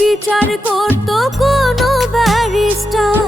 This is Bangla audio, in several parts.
বিচার করতো কোনো ব্যারিস্টার,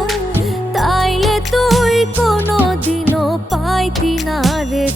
তাইলে তুই কোনো দিনও পাইতি না রে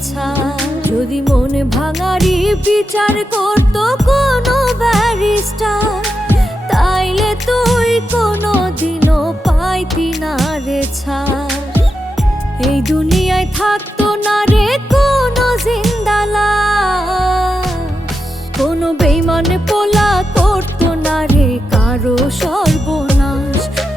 যদি মনে ভাঙারি বিচার করতো কোনো ব্যারিস্টার, তাইলে তুই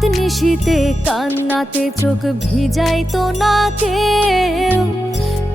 রাত নিশিতে কান্নাতে চোখ ভিজাইতো না কেউ।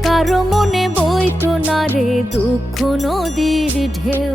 কারও মনে বইতো না রে দুঃখ নদীর ঢেউ।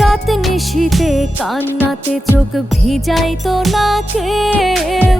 রাত নিশিতে কান্নাতে চোখ ভিজাইতো না কেউ।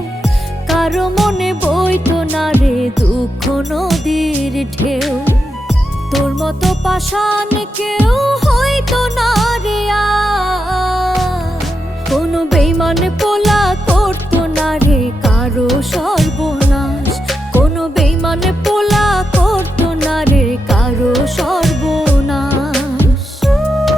কারও মনে বইতো না রে দুঃখ নদীর ঢেউ। তোর মতো পাষাণ কেউ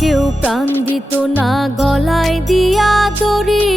কেউ প্রাণ দিত না, গলায় দিয়া দড়ি।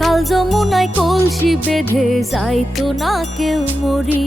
কাল যমুনায় কলসি বেঁধে যাইতো না কেউ মরি।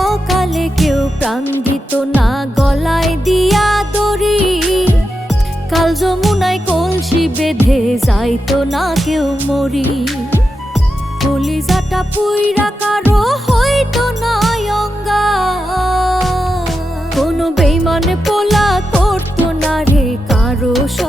অকালে কেউ প্রাণ দিত না, গলায় দিয়া দড়ি। কাল যমুনায় কলসি বেঁধে যাইতো না কেউ মরি। কলিজাটা পুইরা কারও হইতো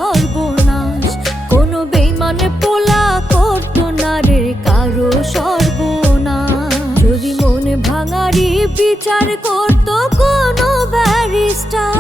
সর্বনাশ। কোনো বেইমানে পোলা করতো না রে, কারও সর্বনাশ। যদি মনে ভাঙারি বিচার করতো কোনো ব্যারিস্টার,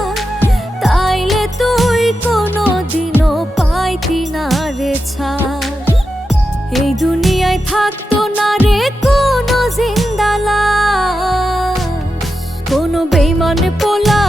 তাইলে তুই কোনো দিনও পাইতি না রে এই দুনিয়ায় থাকতো না রে কোনো জিন্দালা কোনো বেইমানে পোলা